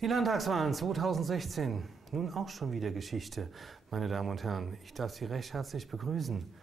Die Landtagswahlen 2016, nun auch schon wieder Geschichte, meine Damen und Herren. Ich darf Sie recht herzlich begrüßen.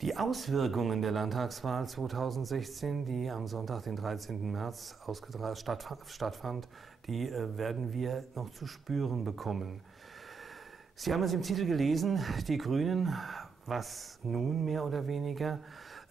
Die Auswirkungen der Landtagswahl 2016, die am Sonntag, den 13. März stattfand, die äh, werden wir noch zu spüren bekommen. Sie haben es im Titel gelesen, die Grünen, was nun mehr oder weniger.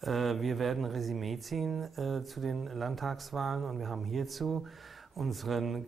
Äh, wir werden Resümee ziehen äh, zu den Landtagswahlen und wir haben hierzu unseren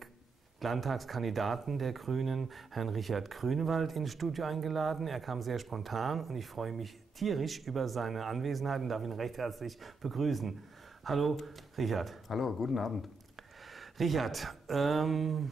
Landtagskandidaten der Grünen, Herrn Richard Grünewald, ins Studio eingeladen. Er kam sehr spontan und ich freue mich tierisch über seine Anwesenheit und darf ihn recht herzlich begrüßen. Hallo, Richard. Hallo, guten Abend. Richard, ähm,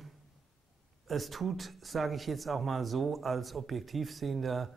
es tut, sage ich jetzt auch mal so, als Objektivsehender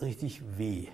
richtig weh,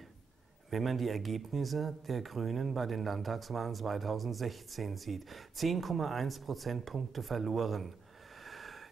wenn man die Ergebnisse der Grünen bei den Landtagswahlen 2016 sieht. 10,1 Prozentpunkte verloren.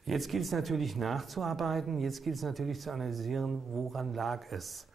Jetzt gilt es natürlich nachzuarbeiten, jetzt gilt es natürlich zu analysieren, woran lag es.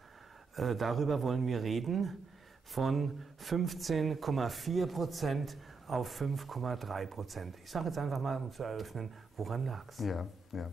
Äh, darüber wollen wir reden, von 15,4 Prozent auf 5,3 Prozent. Ich sage jetzt einfach mal, um zu eröffnen, woran lag es? Ja, ja.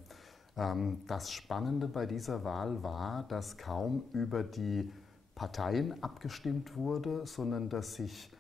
Ähm, das Spannende bei dieser Wahl war, dass kaum über die Parteien abgestimmt wurde, sondern dass sich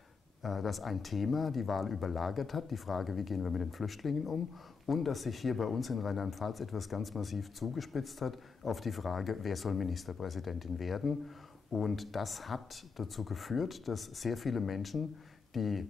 äh, dass ein Thema die Wahl überlagert hat, die Frage, wie gehen wir mit den Flüchtlingen um, und dass sich hier bei uns in Rheinland-Pfalz etwas ganz massiv zugespitzt hat auf die Frage, wer soll Ministerpräsidentin werden. Und das hat dazu geführt, dass sehr viele Menschen, die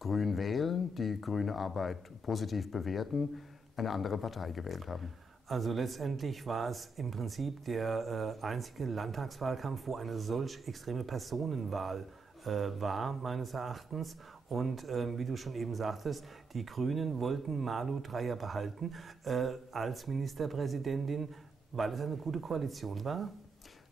Grün wählen, die grüne Arbeit positiv bewerten, eine andere Partei gewählt haben. Also letztendlich war es im Prinzip der äh, einzige Landtagswahlkampf, wo eine solch extreme Personenwahl äh, war, meines Erachtens. Und äh, wie du schon eben sagtest, die Grünen wollten Malu Dreyer behalten äh, als Ministerpräsidentin, weil es eine gute Koalition war.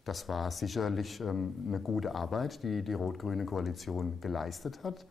Das war sicherlich ähm, eine gute Arbeit, die die rot-grüne Koalition geleistet hat.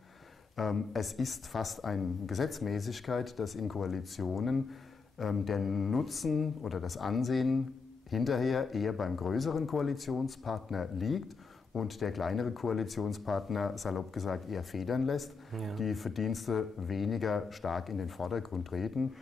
Ähm, es ist fast eine Gesetzmäßigkeit, dass in Koalitionen ähm, der Nutzen oder das Ansehen hinterher eher beim größeren Koalitionspartner liegt und der kleinere Koalitionspartner, salopp gesagt, eher federn lässt, ja. die Verdienste weniger stark in den Vordergrund treten.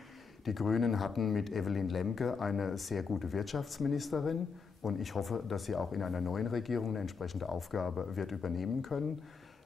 Die Grünen hatten mit Evelyn Lemke eine sehr gute Wirtschaftsministerin und ich hoffe, dass sie auch in einer neuen Regierung eine entsprechende Aufgabe wird übernehmen können.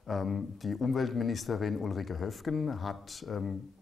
Ähm, die Umweltministerin Ulrike Höfgen hat ähm,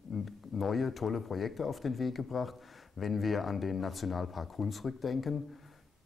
neue, tolle Projekte auf den Weg gebracht. Wenn wir an den Nationalpark Hunsrück denken,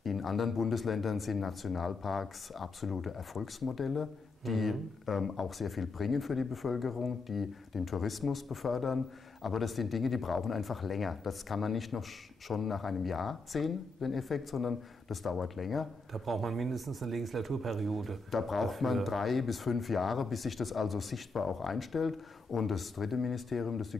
in anderen Bundesländern sind Nationalparks absolute Erfolgsmodelle, die mhm. ähm, auch sehr viel bringen für die Bevölkerung, die den Tourismus befördern. Aber das sind Dinge, die brauchen einfach länger. Das kann man nicht noch schon nach einem Jahr sehen, den Effekt, sondern das dauert länger. Da braucht man mindestens eine Legislaturperiode. Da braucht man drei bis fünf Jahre, bis sich das also sichtbar auch einstellt. Und das dritte Ministerium, das die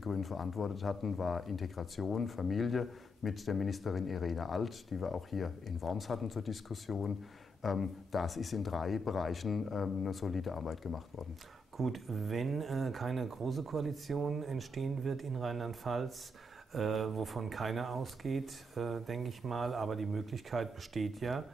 Grünen verantwortet hatten, war Integration, Familie mit der Ministerin Irene Alt, die wir auch hier in Worms hatten zur Diskussion. Ähm, das ist in drei Bereichen ähm, eine solide Arbeit gemacht worden. Gut, wenn äh, keine große Koalition entstehen wird in Rheinland-Pfalz, äh, wovon keiner ausgeht, äh, denke ich mal, aber die Möglichkeit besteht ja,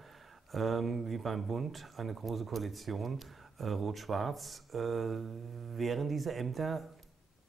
ähm, wie beim Bund, eine große Koalition, Rot-Schwarz, wären diese Ämter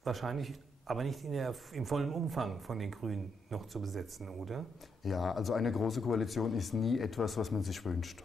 wahrscheinlich aber nicht der, im vollen Umfang von den Grünen noch zu besetzen, oder? Ja, also eine große Koalition ist nie etwas, was man sich wünscht.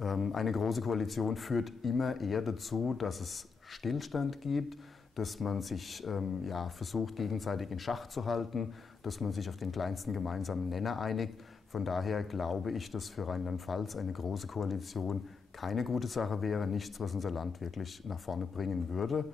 Ähm, eine große Koalition führt immer eher dazu, dass es Stillstand gibt, dass man sich ähm, ja, versucht, gegenseitig in Schach zu halten, dass man sich auf den kleinsten gemeinsamen Nenner einigt. Von daher glaube ich, dass für Rheinland-Pfalz eine große Koalition keine gute Sache wäre, nichts, was unser Land wirklich nach vorne bringen würde.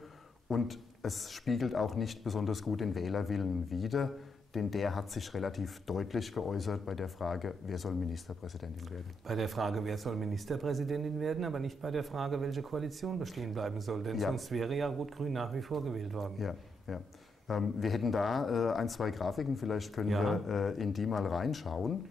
Und es spiegelt auch nicht besonders gut den Wählerwillen wider, denn der hat sich relativ deutlich geäußert bei der Frage, wer soll Ministerpräsidentin werden. Bei der Frage, wer soll Ministerpräsidentin werden, aber nicht bei der Frage, welche Koalition bestehen bleiben soll, denn ja. sonst wäre ja Rot-Grün nach wie vor gewählt worden. Ja, ja. Ähm, wir hätten da äh, ein, zwei Grafiken, vielleicht können ja. wir äh, in die mal reinschauen.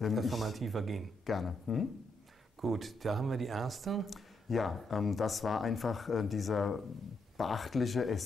Ähm, Lass mal tiefer gehen. Gerne. Hm? Gut, da haben wir die erste. Ja, ähm, das war einfach äh, dieser beachtliche äh,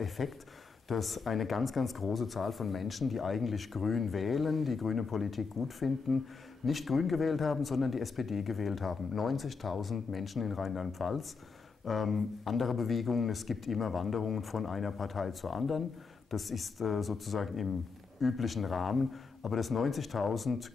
Effekt, dass eine ganz, ganz große Zahl von Menschen, die eigentlich grün wählen, die grüne Politik gut finden, nicht grün gewählt haben, sondern die SPD gewählt haben. 90.000 Menschen in Rheinland-Pfalz. Ähm, andere Bewegungen, es gibt immer Wanderungen von einer Partei zur anderen. Das ist äh, sozusagen im üblichen Rahmen. Aber dass 90.000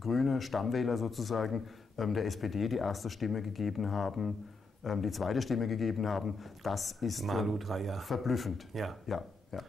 grüne Stammwähler sozusagen ähm, der SPD die erste Stimme gegeben haben, ähm, die zweite Stimme gegeben haben, das ist Malu, Jahre. verblüffend. Ja. ja, ja.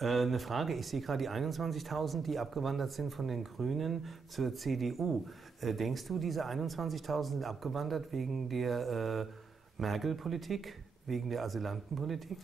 Äh, eine Frage, ich sehe gerade die 21.000, die abgewandert sind von den Grünen zur CDU. Äh, denkst du, diese 21.000 sind abgewandert wegen der äh, Merkel-Politik, wegen der Asylantenpolitik?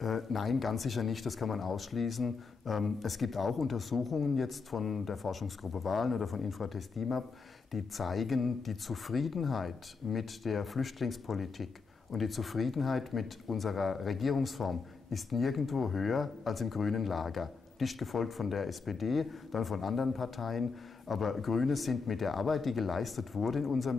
Äh, nein, ganz sicher nicht, das kann man ausschließen. Ähm, es gibt auch Untersuchungen jetzt von der Forschungsgruppe Wahlen oder von Infratest DIMAP, die zeigen, die Zufriedenheit mit der Flüchtlingspolitik und die Zufriedenheit mit unserer Regierungsform ist nirgendwo höher als im grünen Lager. Dicht gefolgt von der SPD, dann von anderen Parteien. Aber Grüne sind mit der Arbeit, die geleistet wurde in unserem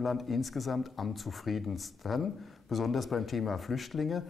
Land, insgesamt am zufriedensten, besonders beim Thema Flüchtlinge.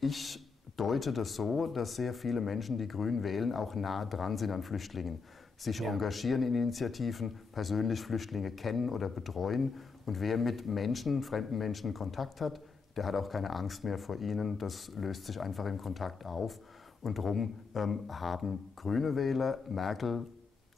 Ich deute das so, dass sehr viele Menschen, die Grün wählen, auch nah dran sind an Flüchtlingen, sich ja. engagieren in Initiativen, persönlich Flüchtlinge kennen oder betreuen. Und wer mit Menschen, fremden Menschen Kontakt hat, der hat auch keine Angst mehr vor ihnen. Das löst sich einfach im Kontakt auf. Und darum ähm, haben grüne Wähler Merkel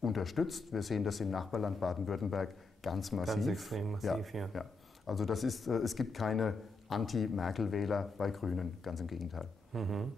unterstützt. Wir sehen das im Nachbarland Baden-Württemberg ganz massiv. Ganz extrem massiv, ja. ja. Also das ist, äh, es gibt keine Anti-Merkel-Wähler bei Grünen, ganz im Gegenteil. Mhm.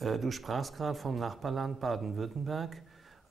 Äh, du sprachst gerade vom Nachbarland Baden-Württemberg.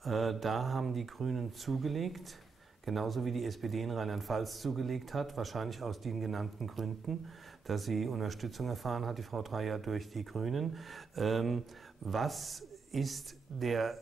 Äh, da haben die Grünen zugelegt, genauso wie die SPD in Rheinland-Pfalz zugelegt hat, wahrscheinlich aus den genannten Gründen, dass sie Unterstützung erfahren hat, die Frau Dreier, durch die Grünen. Ähm, was ist der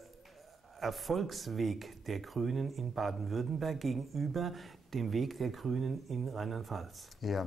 Erfolgsweg der Grünen in Baden-Württemberg gegenüber dem Weg der Grünen in Rheinland-Pfalz? Ja,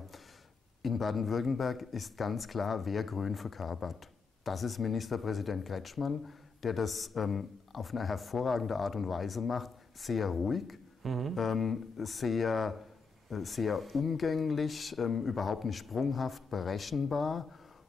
in Baden-Württemberg ist ganz klar, wer Grün verkörpert. Das ist Ministerpräsident Kretschmann, der das ähm, auf eine hervorragende Art und Weise macht, sehr ruhig, mhm. ähm, sehr, äh, sehr umgänglich, ähm, überhaupt nicht sprunghaft, berechenbar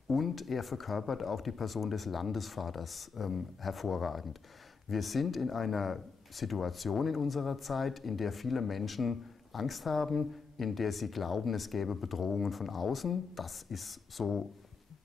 und er verkörpert auch die Person des Landesvaters ähm, hervorragend. Wir sind in einer Situation in unserer Zeit, in der viele Menschen Angst haben, in der sie glauben, es gäbe Bedrohungen von außen. Das ist so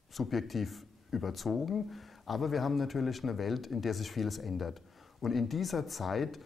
subjektiv überzogen. Aber wir haben natürlich eine Welt, in der sich vieles ändert. Und in dieser Zeit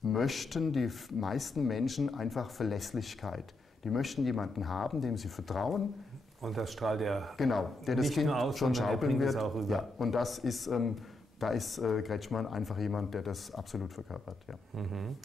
möchten die meisten Menschen einfach Verlässlichkeit. Die möchten jemanden haben, dem sie vertrauen. Und das strahlt er genau, der das Kind aus, schon schaukeln wird. Ja, und das ist, ähm, da ist äh, Kretschmann einfach jemand, der das absolut verkörpert. Ja. Mhm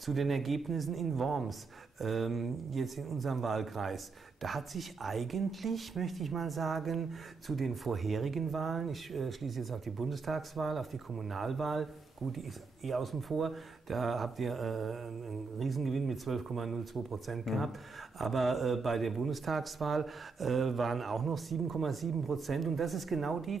zu den Ergebnissen in Worms, ähm, jetzt in unserem Wahlkreis. Da hat sich eigentlich, möchte ich mal sagen, zu den vorherigen Wahlen, ich äh, schließe jetzt auf die Bundestagswahl, auf die Kommunalwahl, gut, die ist eh außen vor, da habt ihr äh, einen Riesengewinn mit 12,02 Prozent mhm. gehabt, aber äh, bei der Bundestagswahl äh, waren auch noch 7,7 Prozent und das ist genau die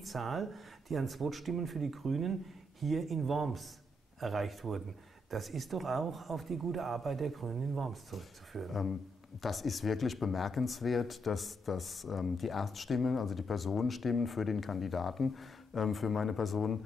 Zahl, die an Zweitstimmen für die Grünen hier in Worms erreicht wurden. Das ist doch auch auf die gute Arbeit der Grünen in Worms zurückzuführen. Ähm, das ist wirklich bemerkenswert, dass, dass ähm, die Erststimmen, also die Personenstimmen für den Kandidaten, ähm, für meine Person,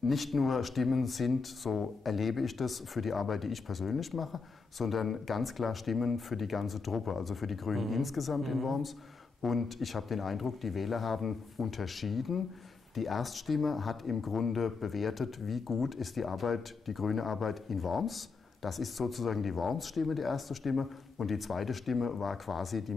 nicht nur Stimmen sind, so erlebe ich das, für die Arbeit, die ich persönlich mache, sondern ganz klar Stimmen für die ganze Truppe, also für die Grünen mhm. insgesamt mhm. in Worms. Und ich habe den Eindruck, die Wähler haben unterschieden die Erststimme hat im Grunde bewertet, wie gut ist die Arbeit, die grüne Arbeit in Worms. Das ist sozusagen die Worms-Stimme, die erste Stimme. Und die zweite Stimme war quasi die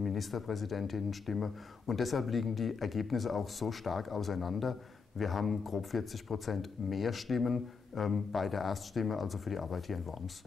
Ministerpräsidentinnen-Stimme. Und deshalb liegen die Ergebnisse auch so stark auseinander. Wir haben grob 40 Prozent mehr Stimmen ähm, bei der Erststimme, also für die Arbeit hier in Worms.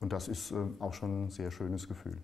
Und das ist äh, auch schon ein sehr schönes Gefühl.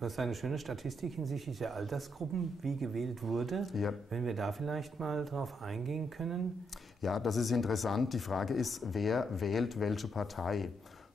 Du hast eine schöne Statistik hinsichtlich der Altersgruppen, wie gewählt wurde. Ja. Wenn wir da vielleicht mal drauf eingehen können. Ja, das ist interessant. Die Frage ist, wer wählt welche Partei?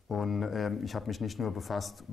Und ähm, ich habe mich nicht nur befasst,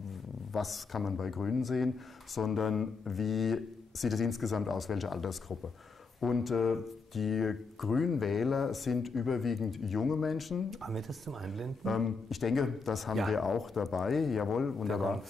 was kann man bei Grünen sehen, sondern wie sieht es insgesamt aus, welche Altersgruppe. Und äh, die Grünwähler sind überwiegend junge Menschen. Haben wir das zum Einblenden? Ähm, ich denke, das haben ja. wir auch dabei. Jawohl, wunderbar.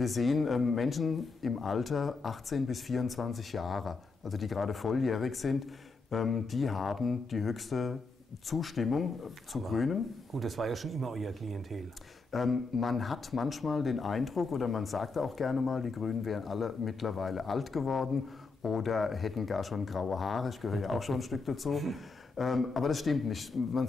Wir sehen ähm, Menschen im Alter 18 bis 24 Jahre, also die gerade volljährig sind, ähm, die haben die höchste Zustimmung äh, zu Grünen. Gut, das war ja schon immer euer Klientel. Ähm, man hat manchmal den Eindruck oder man sagt auch gerne mal, die Grünen wären alle mittlerweile alt geworden oder hätten gar schon graue Haare. Ich gehöre ja auch schon ein Stück dazu. Ähm, aber das stimmt nicht. Man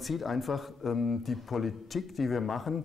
sieht einfach, ähm, die Politik, die wir machen,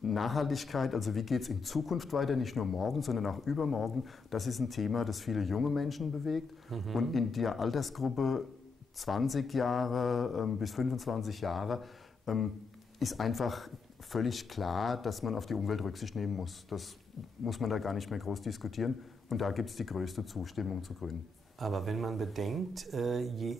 Nachhaltigkeit, also wie geht es in Zukunft weiter, nicht nur morgen, sondern auch übermorgen, das ist ein Thema, das viele junge Menschen bewegt. Mhm. Und in der Altersgruppe 20 Jahre ähm, bis 25 Jahre ähm, ist einfach völlig klar, dass man auf die Umwelt Rücksicht nehmen muss. Das muss man da gar nicht mehr groß diskutieren. Und da gibt es die größte Zustimmung zu Grünen. Aber wenn man bedenkt, äh, je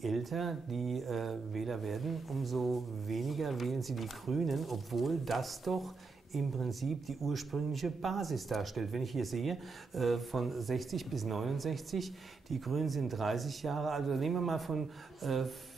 älter die äh, Wähler werden, umso weniger wählen sie die Grünen, obwohl das doch im Prinzip die ursprüngliche Basis darstellt. Wenn ich hier sehe, äh, von 60 bis 69, die Grünen sind 30 Jahre alt, oder nehmen wir mal von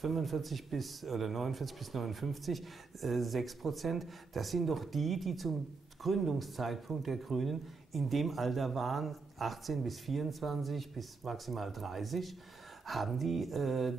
45 bis oder 49 bis 59 6 Prozent, das sind doch die, die zum Gründungszeitpunkt der Grünen in dem Alter waren, 18 bis 24 bis maximal 30, haben die äh,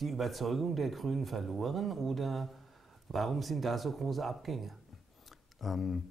die Überzeugung der Grünen verloren oder warum sind da so große Abgänge? Ähm,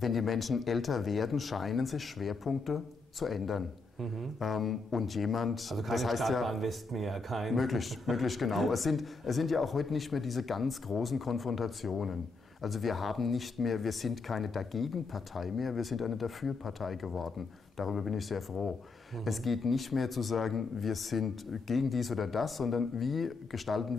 wenn die Menschen älter werden, scheinen sich Schwerpunkte zu ändern. Mhm. Ähm, und jemand, also keine das heißt Startbahn ja, West mehr, kein möglich, möglich genau. Es sind, es sind ja auch heute nicht mehr diese ganz großen Konfrontationen. Also wir haben nicht mehr, wir sind keine Dagegen-Partei mehr, wir sind eine Dafür-Partei geworden. Darüber bin ich sehr froh. Mhm. Es geht nicht mehr zu sagen, wir sind gegen dies oder das, sondern wie gestalten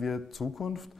wir Zukunft?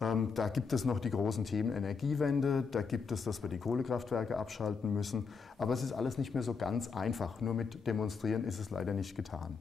Ähm, da gibt es noch die großen Themen Energiewende, da gibt es, dass wir die Kohlekraftwerke abschalten müssen. Aber es ist alles nicht mehr so ganz einfach. Nur mit Demonstrieren ist es leider nicht getan.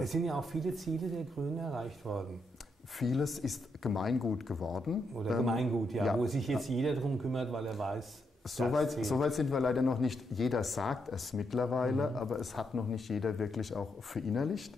Es sind ja auch viele Ziele der Grünen erreicht worden. Vieles ist Gemeingut geworden. Oder ähm, Gemeingut, ja, ja, wo sich jetzt jeder darum kümmert, weil er weiß. Soweit so weit sind wir leider noch nicht. Jeder sagt es mittlerweile, mhm. aber es hat noch nicht jeder wirklich auch verinnerlicht.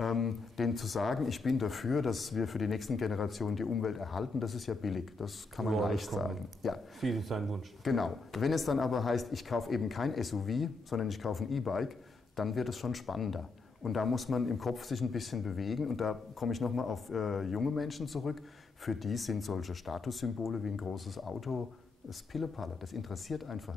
Ähm, denen zu sagen, ich bin dafür, dass wir für die nächsten Generationen die Umwelt erhalten, das ist ja billig. Das kann man ja, leicht sagen. Ja. Viel ist sein Wunsch. Genau. Wenn es dann aber heißt, ich kaufe eben kein SUV, sondern ich kaufe ein E-Bike, dann wird es schon spannender. Und da muss man im Kopf sich ein bisschen bewegen. Und da komme ich nochmal auf äh, junge Menschen zurück. Für die sind solche Statussymbole wie ein großes Auto das Pillepalle. Das interessiert einfach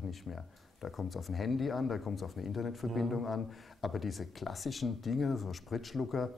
nicht mehr. Da kommt es auf ein Handy an, da kommt es auf eine Internetverbindung ja. an. Aber diese klassischen Dinge, so Spritschlucker,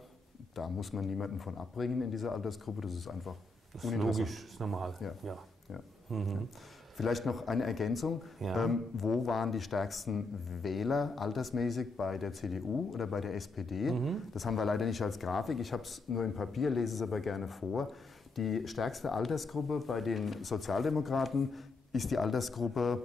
da muss man niemanden von abbringen in dieser Altersgruppe. Das ist einfach das ist logisch, ist normal. Ja. ja. ja. Mhm. Vielleicht noch eine Ergänzung. Ja. Ähm, wo waren die stärksten Wähler altersmäßig bei der CDU oder bei der SPD? Mhm. Das haben wir leider nicht als Grafik. Ich habe es nur im Papier, lese es aber gerne vor. Die stärkste Altersgruppe bei den Sozialdemokraten ist die Altersgruppe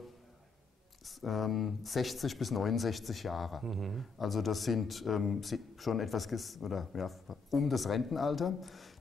60 bis 69 Jahre. Mhm. Also das sind ähm, schon etwas oder ja, um das Rentenalter.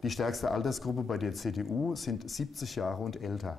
Die stärkste Altersgruppe bei der CDU sind 70 Jahre und älter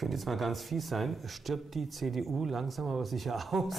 könnte jetzt mal ganz fies sein, stirbt die CDU langsam aber sicher aus?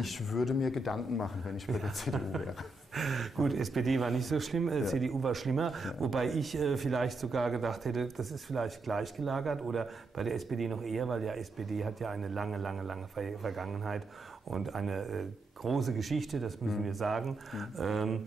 Ich würde mir Gedanken machen, wenn ich bei der CDU wäre. Gut, SPD war nicht so schlimm, äh, ja. CDU war schlimmer, ja. wobei ich äh, vielleicht sogar gedacht hätte, das ist vielleicht gleichgelagert oder bei der SPD noch eher, weil der SPD hat ja eine lange, lange, lange Vergangenheit und eine äh, große Geschichte, das müssen mhm. wir sagen. Mhm. Ähm,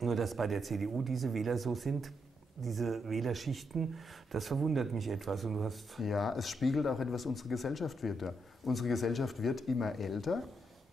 nur dass bei der CDU diese Wähler so sind, diese Wählerschichten, das verwundert mich etwas. Und du hast ja, es spiegelt auch etwas, unsere Gesellschaft wird da. Unsere Gesellschaft wird immer älter.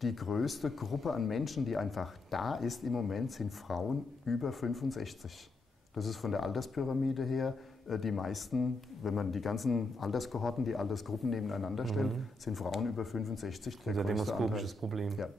Die größte Gruppe an Menschen, die einfach da ist im Moment, sind Frauen über 65. Das ist von der Alterspyramide her äh, die meisten, wenn man die ganzen Alterskohorten, die Altersgruppen nebeneinander stellt, mhm. sind Frauen über 65. Das ist ein demoskopisches Problem. Ja.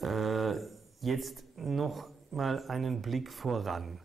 ja. Äh, jetzt noch mal einen Blick voran.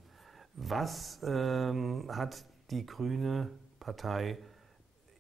Was ähm, hat die Grüne Partei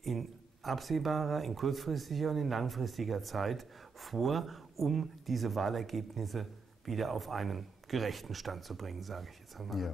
in absehbarer, in kurzfristiger und in langfristiger Zeit vor, um diese Wahlergebnisse wieder auf einen gerechten Stand zu bringen, sage ich jetzt einmal. Ja.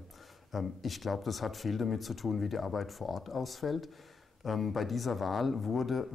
Ähm, ich glaube, das hat viel damit zu tun, wie die Arbeit vor Ort ausfällt. Ähm, bei dieser Wahl wurde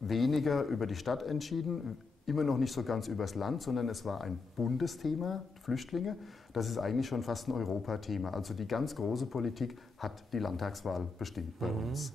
weniger über die Stadt entschieden, immer noch nicht so ganz übers Land, sondern es war ein Bundesthema, Flüchtlinge. Das ist eigentlich schon fast ein Europathema. Also die ganz große Politik hat die Landtagswahl bestimmt bei mhm. uns.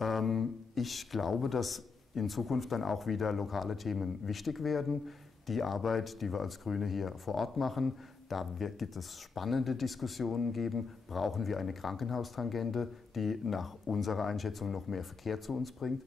Ähm, ich glaube, dass in Zukunft dann auch wieder lokale Themen wichtig werden. Die Arbeit, die wir als Grüne hier vor Ort machen, da wird es spannende Diskussionen geben. Brauchen wir eine Krankenhaustangente, die nach unserer Einschätzung noch mehr Verkehr zu uns bringt?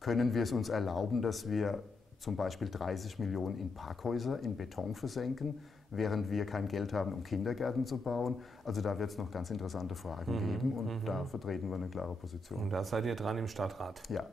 Können wir es uns erlauben, dass wir zum Beispiel 30 Millionen in Parkhäuser in Beton versenken, während wir kein Geld haben, um Kindergärten zu bauen. Also da wird es noch ganz interessante Fragen mhm. geben und mhm. da vertreten wir eine klare Position. Und da seid ihr dran im Stadtrat? Ja.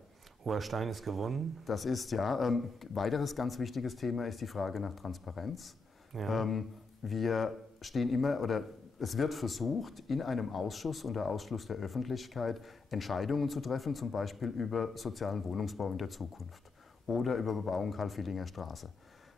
Hoher Stein ist gewonnen? Das ist ja. Ähm, weiteres ganz wichtiges Thema ist die Frage nach Transparenz. Ja. Ähm, wir stehen immer oder es wird versucht, in einem Ausschuss unter Ausschluss der Öffentlichkeit Entscheidungen zu treffen, zum Beispiel über sozialen Wohnungsbau in der Zukunft oder über Bebauung Karl-Filinger Straße.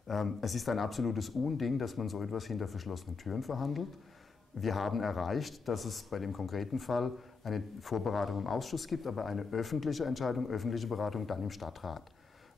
Ähm, es ist ein absolutes Unding, dass man so etwas hinter verschlossenen Türen verhandelt. Wir haben erreicht, dass es bei dem konkreten Fall eine Vorberatung im Ausschuss gibt, aber eine öffentliche Entscheidung, öffentliche Beratung dann im Stadtrat.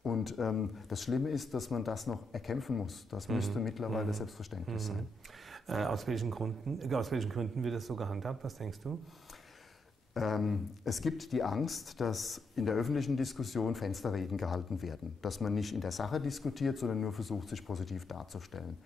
Und ähm, das Schlimme ist, dass man das noch erkämpfen muss. Das mhm. müsste mittlerweile mhm. selbstverständlich mhm. sein. Äh, aus, welchen Gründen, äh, aus welchen Gründen wird das so gehandhabt? Was denkst du? Ähm, es gibt die Angst, dass in der öffentlichen Diskussion Fensterreden gehalten werden, dass man nicht in der Sache diskutiert, sondern nur versucht, sich positiv darzustellen.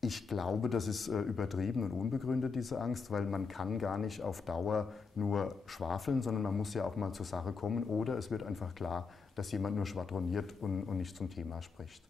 Ich glaube, das ist äh, übertrieben und unbegründet, diese Angst, weil man kann gar nicht auf Dauer nur schwafeln, sondern man muss ja auch mal zur Sache kommen oder es wird einfach klar, dass jemand nur schwadroniert und, und nicht zum Thema spricht.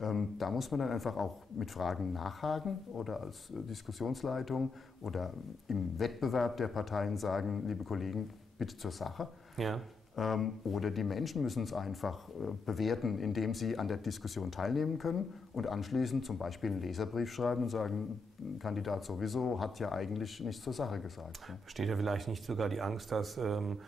Ähm, da muss man dann einfach auch mit Fragen nachhaken oder als äh, Diskussionsleitung oder im Wettbewerb der Parteien sagen, liebe Kollegen, bitte zur Sache. Ja. Ähm, oder die Menschen müssen es einfach äh, bewerten, indem sie an der Diskussion teilnehmen können und anschließend zum Beispiel einen Leserbrief schreiben und sagen, Kandidat sowieso hat ja eigentlich nichts zur Sache gesagt. Steht ja vielleicht nicht sogar die Angst, dass ähm,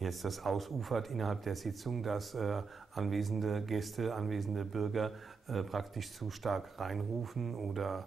jetzt das ausufert innerhalb der Sitzung, dass äh, anwesende Gäste, anwesende Bürger äh, praktisch zu stark reinrufen oder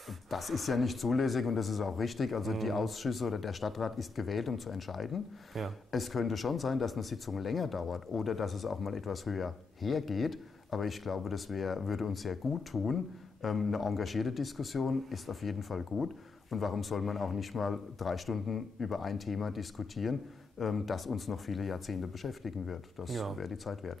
das ist ja nicht zulässig und das ist auch richtig. Also die mhm. Ausschüsse oder der Stadtrat ist gewählt, um zu entscheiden. Ja. Es könnte schon sein, dass eine Sitzung länger dauert oder dass es auch mal etwas höher hergeht. Aber ich glaube, das wär, würde uns sehr gut tun. Ähm, eine engagierte Diskussion ist auf jeden Fall gut. Und warum soll man auch nicht mal drei Stunden über ein Thema diskutieren? Ähm, das uns noch viele Jahrzehnte beschäftigen wird. Das ja. wäre die Zeit wert.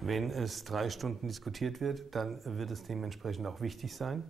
Wenn es drei Stunden diskutiert wird, dann wird es dementsprechend auch wichtig sein,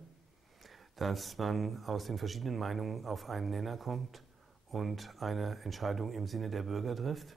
dass man aus den verschiedenen Meinungen auf einen Nenner kommt und eine Entscheidung im Sinne der Bürger trifft.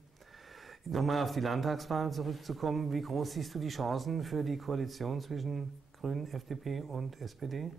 Nochmal auf die Landtagswahl zurückzukommen. Wie groß siehst du die Chancen für die Koalition zwischen Grünen, FDP und SPD?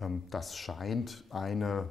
Ähm, das scheint eine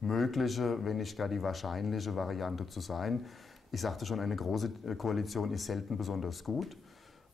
mögliche, wenn nicht gar die wahrscheinliche Variante zu sein. Ich sagte schon, eine große äh, Koalition ist selten besonders gut.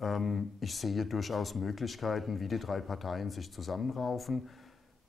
Ähm, ich sehe durchaus Möglichkeiten, wie die drei Parteien sich zusammenraufen.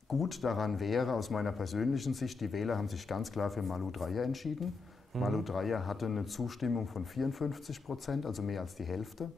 Gut daran wäre aus meiner persönlichen Sicht, die Wähler haben sich ganz klar für Malu Dreyer entschieden. Mhm. Malu Dreyer hatte eine Zustimmung von 54 Prozent, also mehr als die Hälfte.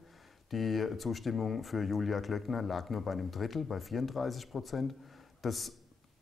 Die Zustimmung für Julia Klöckner lag nur bei einem Drittel, bei 34 Prozent. Das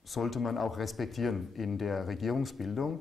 sollte man auch respektieren in der Regierungsbildung.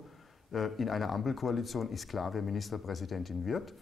Äh, in einer Ampelkoalition ist klar, wer Ministerpräsidentin wird.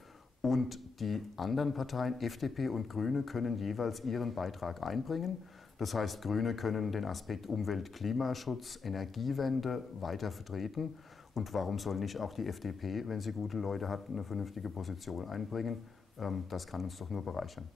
Und die anderen Parteien, FDP und Grüne, können jeweils ihren Beitrag einbringen. Das heißt, Grüne können den Aspekt Umwelt, Klimaschutz, Energiewende weiter vertreten. Und warum soll nicht auch die FDP, wenn sie gute Leute hat, eine vernünftige Position einbringen? Ähm, das kann uns doch nur bereichern.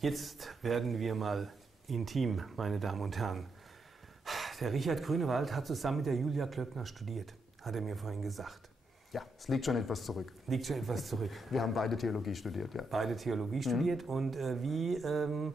Jetzt werden wir mal intim, meine Damen und Herren. Der Richard Grünewald hat zusammen mit der Julia Klöckner studiert hat er mir vorhin gesagt. Ja, es liegt schon etwas zurück. Liegt schon etwas zurück. Wir haben beide Theologie studiert, ja. Beide Theologie mhm. studiert. Und äh, wie ähm,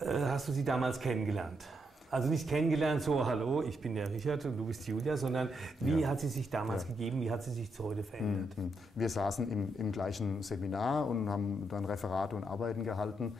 äh, hast du sie damals kennengelernt? Also nicht kennengelernt so, hallo, ich bin der Richard und du bist Julia, sondern wie ja. hat sie sich damals ja. gegeben, wie hat sie sich zu heute verändert? Mhm. Wir saßen im, im gleichen Seminar und haben dann Referate und Arbeiten gehalten.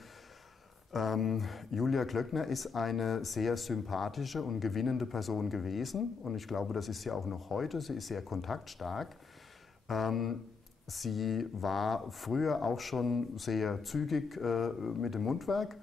Ähm, Julia Klöckner ist eine sehr sympathische und gewinnende Person gewesen und ich glaube, das ist sie auch noch heute. Sie ist sehr kontaktstark. Ähm, sie war früher auch schon sehr zügig äh, mit dem Mundwerk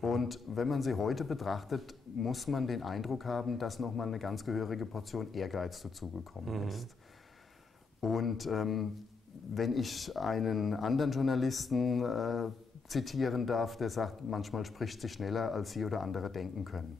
und wenn man sie heute betrachtet, muss man den Eindruck haben, dass nochmal eine ganz gehörige Portion Ehrgeiz dazugekommen mhm. ist. Und ähm, wenn ich einen anderen Journalisten äh, zitieren darf, der sagt, manchmal spricht sie schneller, als sie oder andere denken können.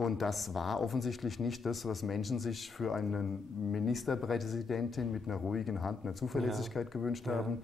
Und das war offensichtlich nicht das, was Menschen sich für eine Ministerpräsidentin mit einer ruhigen Hand, einer Zuverlässigkeit ja. gewünscht haben. Ja.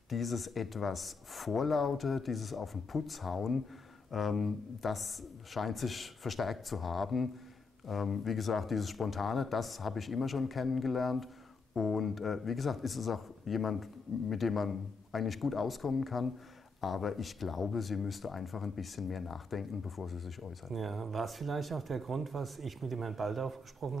Dieses etwas Vorlaute, dieses auf den Putz hauen, ähm, das scheint sich verstärkt zu haben. Ähm, wie gesagt, dieses Spontane, das habe ich immer schon kennengelernt. Und äh, wie gesagt, ist es auch jemand, mit dem man eigentlich gut auskommen kann. Aber ich glaube, sie müsste einfach ein bisschen mehr nachdenken, bevor sie sich äußert. Ja, war es vielleicht auch der Grund, was ich mit dem Herrn Baldauf gesprochen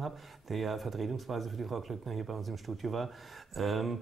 habe, der ja vertretungsweise für die Frau Klöckner hier bei uns im Studio war, ähm,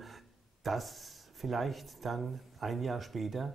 dass vielleicht dann ein Jahr später,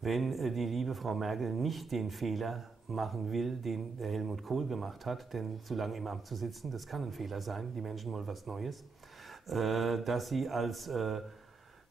wenn äh, die liebe Frau Merkel nicht den Fehler machen will, den der Helmut Kohl gemacht hat, denn zu lange im Amt zu sitzen, das kann ein Fehler sein, die Menschen wollen was Neues, äh, dass sie als äh,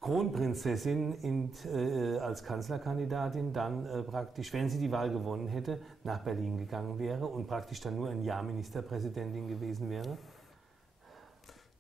Kronprinzessin in, äh, als Kanzlerkandidatin dann äh, praktisch, wenn sie die Wahl gewonnen hätte, nach Berlin gegangen wäre und praktisch dann nur ein Jahr Ministerpräsidentin gewesen wäre?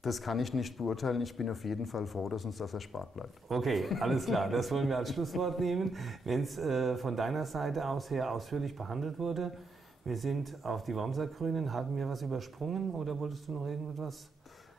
Das kann ich nicht beurteilen. Ich bin auf jeden Fall froh, dass uns das erspart bleibt. Okay, alles klar. Das wollen wir als Schlusswort nehmen. Wenn es äh, von deiner Seite aus her ausführlich behandelt wurde, wir sind auf die Wormser Grünen. Hatten wir was übersprungen oder wolltest du noch irgendwas?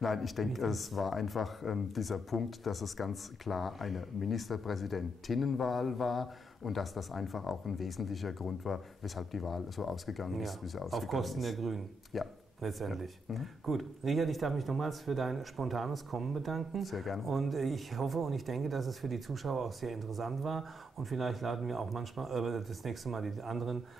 Nein, ich denke, es war einfach ähm, dieser Punkt, dass es ganz klar eine Ministerpräsidentinnenwahl war und dass das einfach auch ein wesentlicher Grund war, weshalb die Wahl so ausgegangen ist, ja, wie sie ausgegangen Auf Kosten ist. der Grünen. Ja. Letztendlich. Ja. Mhm. Gut, Richard, ich darf mich nochmals für dein spontanes Kommen bedanken. Sehr gerne. Und ich hoffe und ich denke, dass es für die Zuschauer auch sehr interessant war. Und vielleicht laden wir auch manchmal äh, das nächste Mal die anderen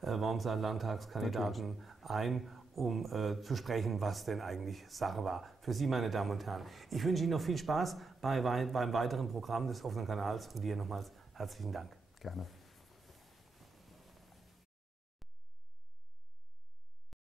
äh, Wormser Landtagskandidaten ein, um äh, zu sprechen, was denn eigentlich Sache war. Für Sie, meine Damen und Herren. Ich wünsche Ihnen noch viel Spaß bei, beim weiteren Programm des offenen Kanals und dir nochmals herzlichen Dank. Gerne.